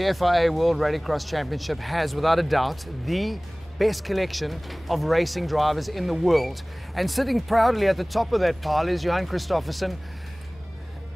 The FIA World Rallycross Championship has, without a doubt, the best collection of racing drivers in the world. And sitting proudly at the top of that pile is Johan Kristoffersson,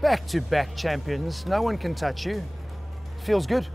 back to back champions. No one can touch you. Feels good.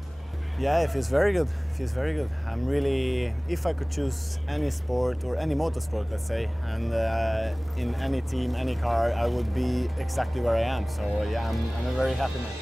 Yeah, it feels very good. It feels very good. I'm really, if I could choose any sport or any motorsport, let's say, and uh, in any team, any car, I would be exactly where I am. So yeah, I'm, I'm a very happy man.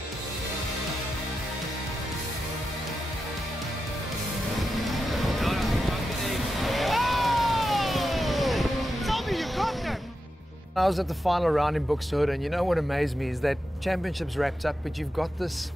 I was at the final round in Buxtehude, and you know what amazed me is that championships wrapped up, but you've got this,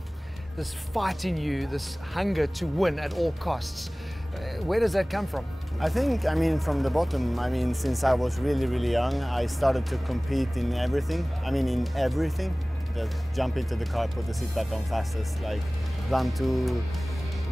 this fight in you, this hunger to win at all costs. Uh, where does that come from? I think, I mean, from the bottom, I mean, since I was really, really young, I started to compete in everything. I mean, in everything. Just jump into the car, put the seatbelt on fastest, like run to,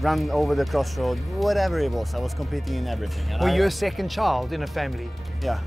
run over the crossroad, whatever it was. I was competing in everything. And Were I, you a second child in a family? Yeah.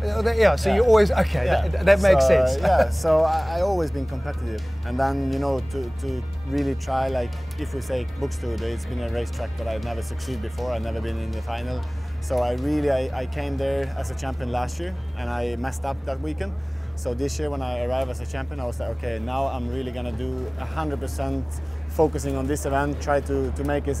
Uh, yeah, so yeah. you always okay. Yeah. That, that, makes so, sense. yeah, so I, I always been competitive, and then you know to, to really try like if we say Buxtehude, it's been a racetrack, but I've never succeeded before. I've never been in the final, so I really I, I came there as a champion last year, and I messed up that weekend. So this year when I arrived as a champion, I was like, okay, now I'm really gonna do 100% focusing on this event, try to to make it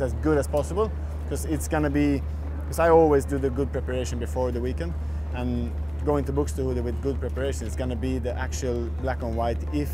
as good as possible, because it's gonna be, because I always do the good preparation before the weekend, and going to Buxtehude with good preparation is going to be the actual black and white. If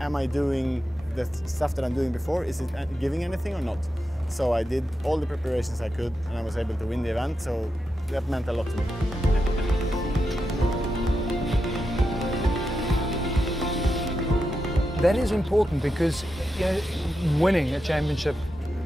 am I doing the stuff that I'm doing before, is it uh, giving anything or not? So I did all the preparations I could and I was able to win the event, so that meant a lot to me. That is important because you know, winning a championship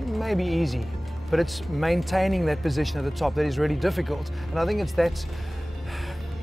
may be easy, but it's maintaining that position at the top that is really difficult. And I think it's that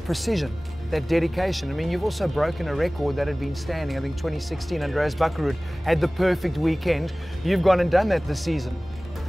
precision, that dedication. I mean, you've also broken a record that had been standing. I think 2016, Andreas Bakkerud had the perfect weekend. You've gone and done that this season.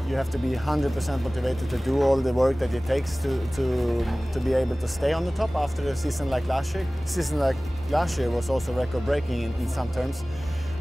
You have to be 100% motivated to do all the work that it takes to, to, to be able to stay on the top after a season like last year. A season like last year was also record-breaking in, in some terms.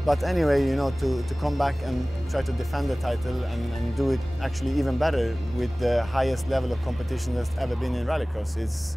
But anyway, you know, to, to come back and try to defend the title and, and do it actually even better with the highest level of competition that's ever been in rallycross, it's,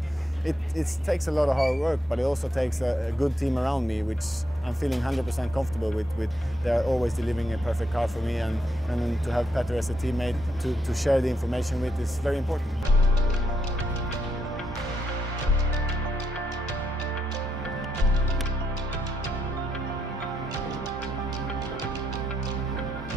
it, takes a lot of hard work, but it also takes a, a good team around me, which I'm feeling 100% comfortable with, with. They're always delivering a perfect car for me, and, and to have Petter as a teammate to, to share the information with is very important.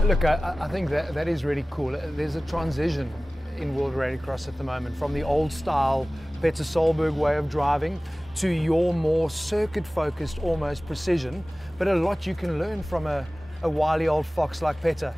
Look, I, I, think that, that is really cool. There's a transition in World Rallycross at the moment from the old style Petter Solberg way of driving to your more circuit focused, almost precision, but a lot you can learn from a, a wily old fox like Petter.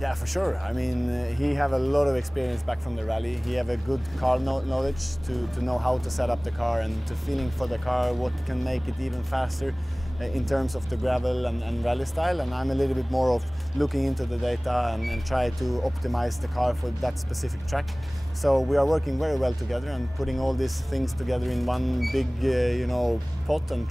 Yeah, for sure. I mean, uh, he have a lot of experience back from the rally. He have a good car knowledge to, to know how to set up the car and to feeling for the car, what can make it even faster. In terms of the gravel and, and, rally style and I'm a little bit more of looking into the data and, and, try to optimize the car for that specific track. So we are working very well together and putting all these things together in one big uh, you know pot and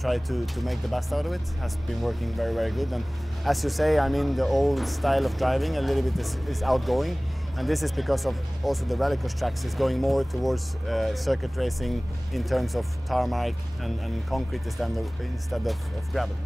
try to, to make the best out of it. Has been working very very good. And as you say I mean the old style of driving a little bit is, is outgoing and this is because of also the rallycross tracks is going more towards uh, circuit racing in terms of tarmac and, and concrete instead of, instead of, of, gravel.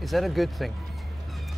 Is that a good thing?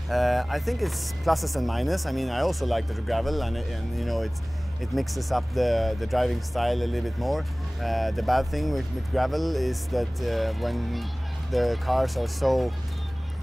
Uh, I think it's pluses and minuses. I mean, I also like the gravel, and, and you know, it it mixes up the, the driving style a little bit more. Uh, the bad thing with, with gravel is that uh, when the cars are so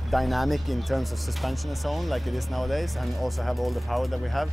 dynamic in terms of suspension and so on, like it is nowadays, and also have all the power that we have,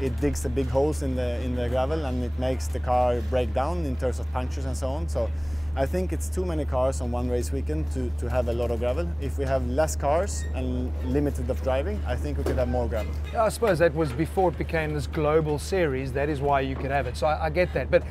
it digs the big holes in the in the gravel and it makes the car break down in terms of punctures and so on. So I think it's too many cars on one race weekend to, to have a lot of gravel. If we have less cars and limited of driving, I think we could have more gravel. I suppose that was before it became this global series. That is why you could have it. So I, I get that. But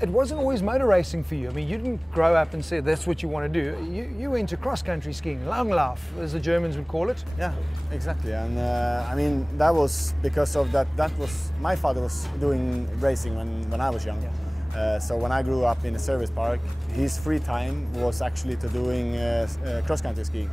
it wasn't always motor racing for you. I mean, you didn't grow up and say that's what you want to do. You, you went to cross country skiing, Langlauf, as the Germans would call it. Yeah, exactly. And uh, I mean, that was because of that. That was my father was doing racing when, when I was young. Yeah. Uh, so when I grew up in a service park, his free time was actually to doing uh, uh cross country skiing.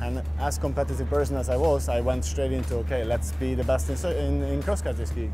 And as competitive person as I was, I went straight into okay, let's be the best in, in, in cross country skiing.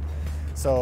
So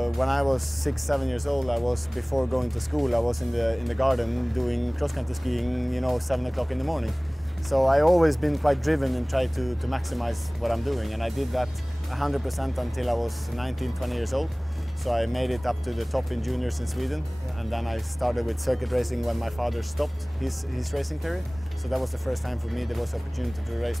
uh, when I was six, seven years old, I was before going to school. I was in the in the garden doing cross country skiing, you know, seven o'clock in the morning. So I always been quite driven and try to to maximize what I'm doing, and I did that 100% until I was 19, 20 years old. So I made it up to the top in juniors in Sweden, yeah. and then I started with circuit racing when my father stopped his his racing career. So that was the first time for me there was opportunity to race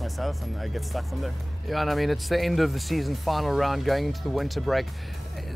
myself, and I get stuck from there. Yeah, and I mean it's the end of the season, final round, going into the winter break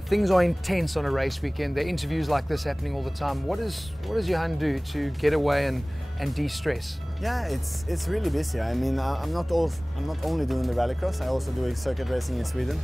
things are intense on a race weekend. There are interviews like this happening all the time. What, is, what does Johan do to get away and, and de-stress? Yeah, it's it's really busy. I mean, I'm not all, I'm not only doing the rallycross. I also doing circuit racing in Sweden.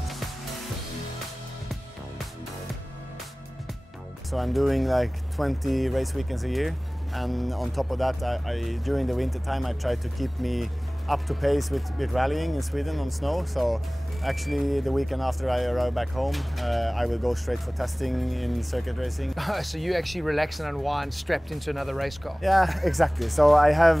So I'm doing like 20 race weekends a year, and on top of that, I, I during the winter time I try to keep me up to pace with, with rallying in Sweden on snow. So actually the weekend after I arrive back home, uh, I will go straight for testing in circuit racing. so you actually relax and unwind strapped into another race car? Yeah, exactly. So I have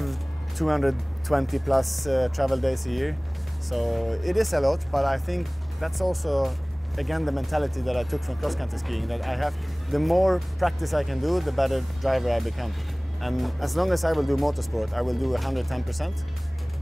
220 plus uh, travel days a year. So it is a lot, but I think that's also again the mentality that I took from cross country skiing that I have the more practice I can do, the better driver I become. And as long as I will do motorsport, I will do 110%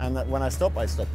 and when I stop, I stop.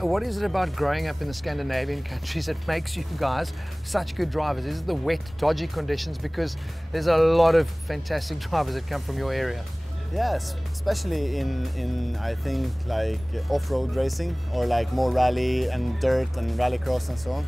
What is it about growing up in the Scandinavian countries that makes you guys such good drivers? Is it the wet, dodgy conditions? Because there's a lot of fantastic drivers that come from your area. Yes, especially in, in I think like off-road racing or like more rally and dirt and rallycross and so on.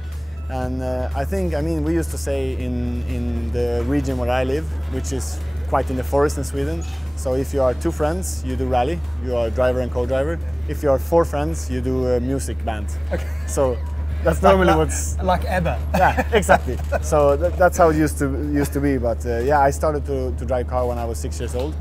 And uh, I think, I mean, we used to say in, in the region where I live, which is quite in the forest in Sweden. So if you are two friends, you do rally, you are driver and co-driver. If you are four friends, you do a music band. Okay. So that's normally like, what's like ABBA. yeah, exactly. so that, that's how it used to used to be. But uh, yeah, I started to, to drive car when I was six years old.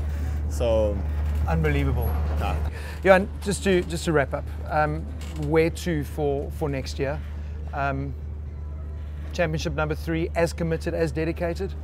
So unbelievable. Yeah. Yeah, and just to just to wrap up, um, where to for for next year? Um, championship number three, as committed, as dedicated.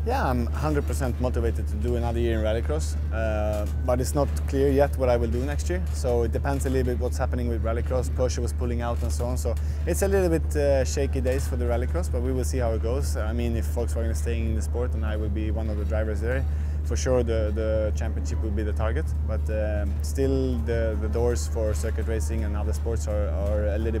Yeah, I'm 100% motivated to do another year in Rallycross, uh, but it's not clear yet what I will do next year. So it depends a little bit what's happening with Rallycross. Porsche was pulling out and so on. So it's a little bit uh, shaky days for the Rallycross, but we will see how it goes. I mean, if Volkswagen is staying in the sport and I will be one of the drivers there, for sure the, the championship will be the target. But um, still, the, the doors for circuit racing and other sports are, are a little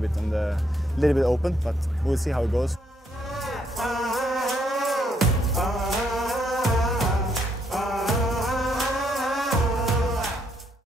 bit on the little bit open. But we'll see how it goes.